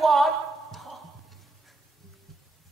one.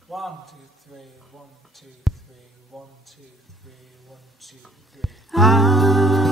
One, two, three, one, two, three, one, two, three, one, two, three. The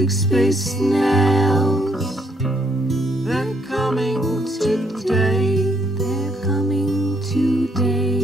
galactic space snails. They're coming today. They're coming today.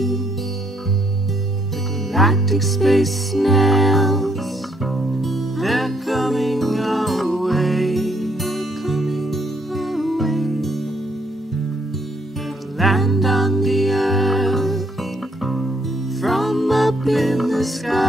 The galactic space snails. They're coming our way. They're coming our way. They'll land on the earth from up in the sky.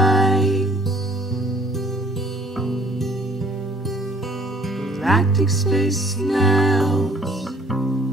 Galactic space snails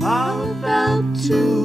are about to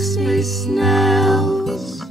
space snails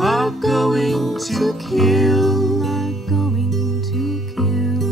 are going to kill Are going to kill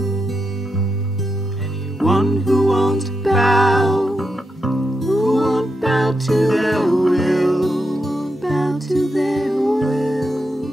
anyone who won't bow, who won't bow to their will. bow to their will.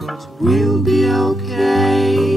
But we'll be okay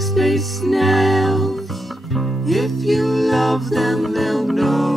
Space snails. If you love them, they'll know.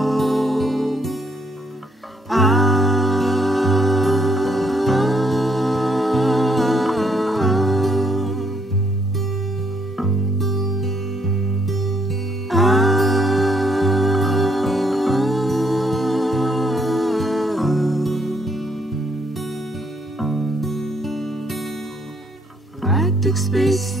Space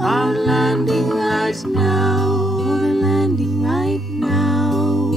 are landing right now. They're landing right now.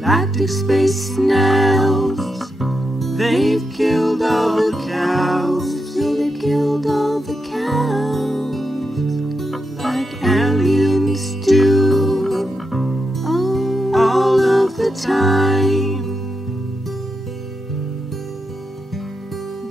Galactic space snails, they've killed all the cows. So they killed all the cows.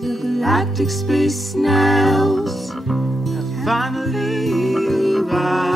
The galactic space snails have finally arrived.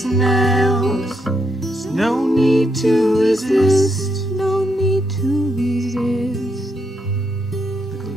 Snails, there's no need to resist. no need to resist.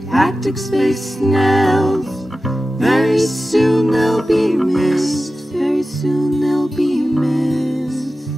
Galactic space snails, very soon they'll be missed. Very soon they'll be missed.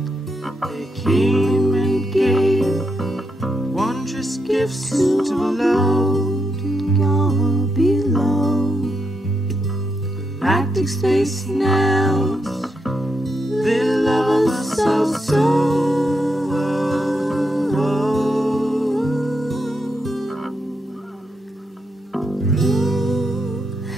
They came and gave wondrous gifts to below. To all below. Galactic space snails the lovers of so.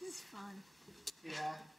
this is fun. Yeah.